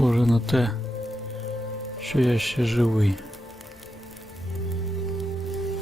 Схоже на те, що я ще живий.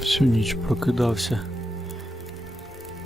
Всю ніч прокидався,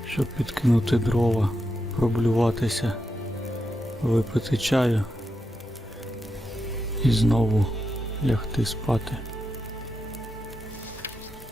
щоб підкинути дрова, проблюватися, випити чаю і знову лягти спати.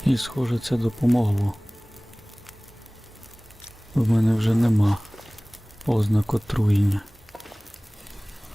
І, схоже, це допомогло. В мене вже нема ознак отруєння.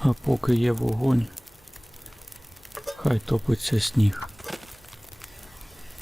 А поки є вогонь, хай топиться сніг.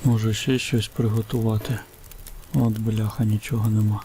Може ще щось приготувати. От бляха нічого нема.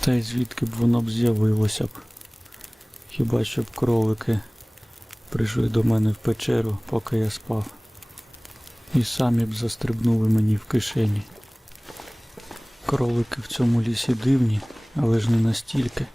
Та й звідки б воно б з'явилося б. Хіба щоб кролики прийшли до мене в печеру, поки я спав. І самі б застрибнули мені в кишені. Кролики в цьому лісі дивні, але ж не настільки.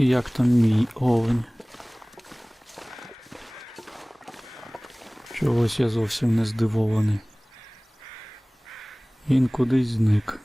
І як там мій овень? Чогось я зовсім не здивований. Він кудись зник.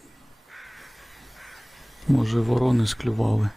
Може, ворони склювали.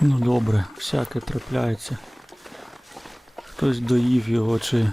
Ну добре, всяке трапляється. Хтось доїв його чи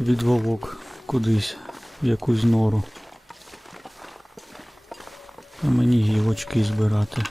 відволок кудись в якусь нору. А мені гілочки збирати.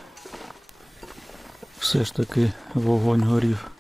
Все ж таки вогонь горів.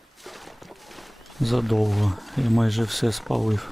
Задовго. Я майже все спалив.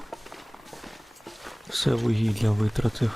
Все вугілля витратив.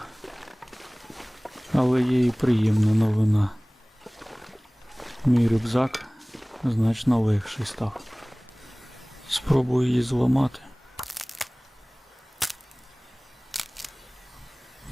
Але є і приємна новина. Мій рюкзак значно легший став. Спробую її зламати.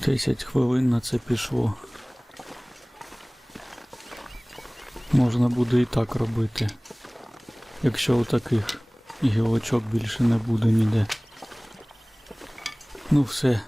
Десять хвилин на це пішло. Можна буде і так робити, якщо у таких гілочок більше не буде ніде. Ну все,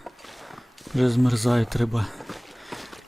вже змерзає, треба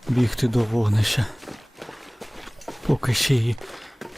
бігти до вогнища. Поки ще й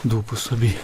дупу собі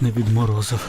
не відморозив.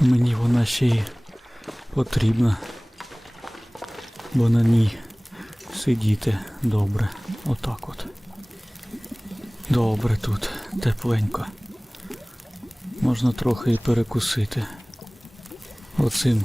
Мені вона ще й потрібна, бо на ній сидіти добре. Отак от. Добре тут, тепленько. Можна трохи і перекусити. Оцим.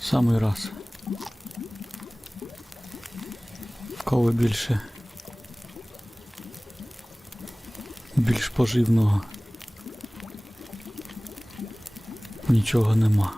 Самий раз. Коли більше більш поживного нічого нема.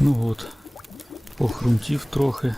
Ну от, похрумтів трохи,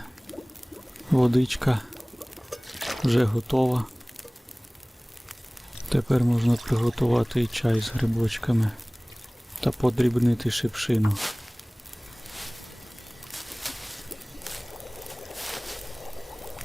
водичка вже готова. Тепер можна приготувати і чай з грибочками та подрібнити шипшину.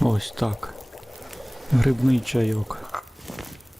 Ось так. Грибний чайок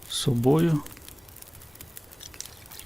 з собою.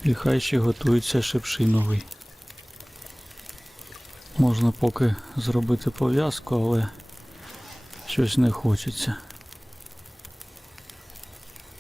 І хай ще готується шипшиновий. Можна поки зробити пов'язку, але щось не хочеться.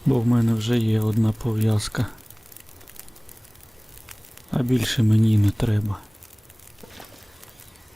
Бо в мене вже є одна пов'язка. А більше мені не треба.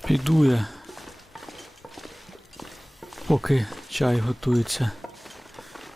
Піду я, поки чай готується,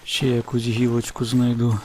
ще якусь гілочку знайду.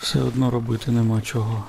Все одно робити нема чого.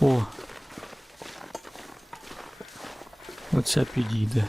О! Оця підійде.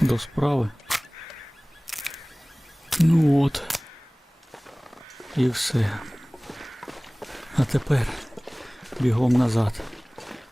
До справи. Ну от. І все. А тепер бігом назад,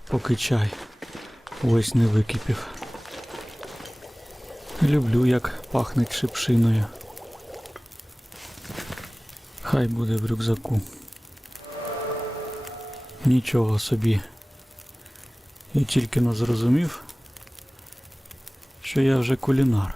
поки чай ось не википів. Люблю, як пахне шипшиною. Хай буде в рюкзаку. Нічого собі. Я тільки не зрозумів, що я вже кулінар.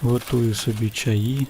Готую собі чаї,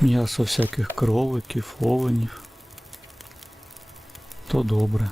м'ясо всяких кроликів, оленів. То добре.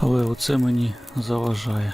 Але оце мені заважає.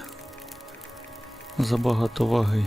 Забагато ваги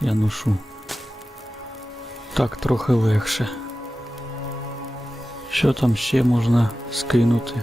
я ношу. Так трохи легше. Що там ще можна скинути?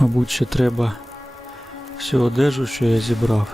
Мабуть, ще треба всю одежу, що я зібрав,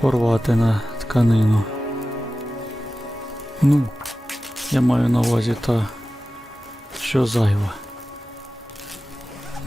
порвати на тканину. Ну, я маю на увазі та, що зайва.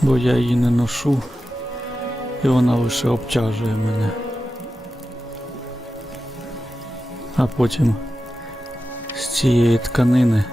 Бо я її не ношу, і вона лише обтяжує мене. А потім з цієї тканини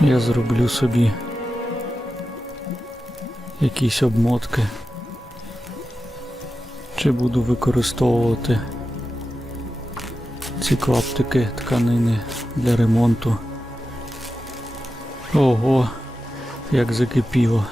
я зроблю собі якісь обмотки. Чи буду використовувати ці клаптики тканини для ремонту. Ого, як закипіло.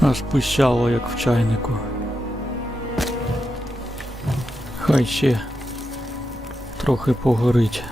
Аж пищало, як в чайнику. Хай ще трохи погорить,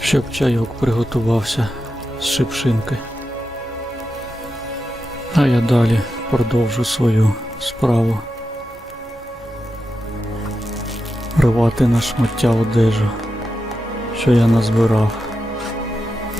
щоб чайок приготувався з шипшинки. А я далі продовжу свою справу. Рвати на шмаття одежу, що я назбирав.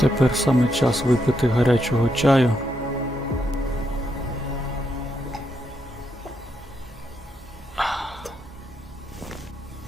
Тепер саме час випити гарячого чаю.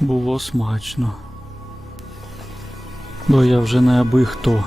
Було смачно. Бо я вже не аби хто.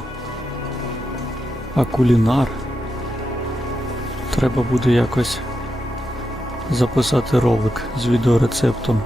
А кулінар. Треба буде якось записати ролик з відеорецептом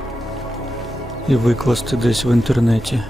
і викласти десь в інтернеті.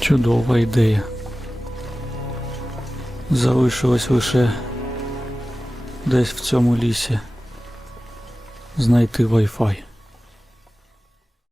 Чудова ідея. Залишилось лише десь в цьому лісі знайти Wi-Fi.